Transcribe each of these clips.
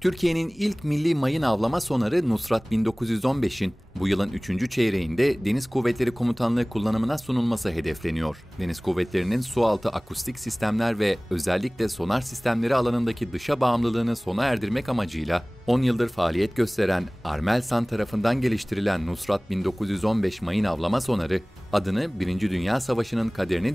Türkiye'nin ilk milli mayın avlama sonarı Nusrat 1915'in bu yılın 3. çeyreğinde Deniz Kuvvetleri Komutanlığı kullanımına sunulması hedefleniyor. Deniz Kuvvetleri'nin sualtı akustik sistemler ve özellikle sonar sistemleri alanındaki dışa bağımlılığını sona erdirmek amacıyla 10 yıldır faaliyet gösteren Armelsan tarafından geliştirilen Nusrat 1915 mayın avlama sonarı adını 1. Dünya Savaşı'nın kaderini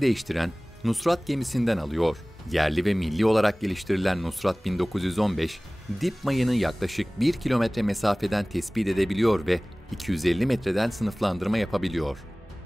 değiştiren Nusrat gemisinden alıyor. Yerli ve milli olarak geliştirilen Nusrat 1915, dip mayını yaklaşık 1 kilometre mesafeden tespit edebiliyor ve 250 metreden sınıflandırma yapabiliyor.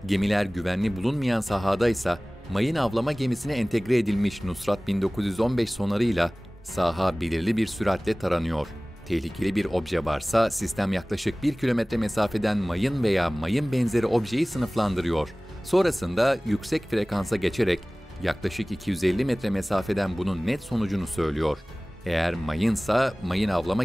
Gemiler güvenli bulunmayan sahada ise mayın avlama gemisine entegre edilmiş Nusrat 1915 sonarıyla saha belirli bir süratle taranıyor. Tehlikeli bir obje varsa sistem yaklaşık 1 kilometre mesafeden mayın veya mayın benzeri objeyi sınıflandırıyor. Sonrasında yüksek frekansa geçerek yaklaşık 250 metre mesafeden bunun net sonucunu söylüyor. Eğer mayınsa mayın avlama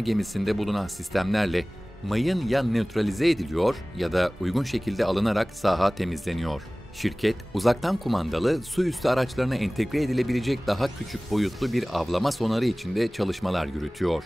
gemisinde bulunan sistemlerle mayın ya nötralize ediliyor ya da uygun şekilde alınarak saha temizleniyor. Şirket, uzaktan kumandalı, su üstü araçlarına entegre edilebilecek daha küçük boyutlu bir avlama sonarı içinde çalışmalar yürütüyor.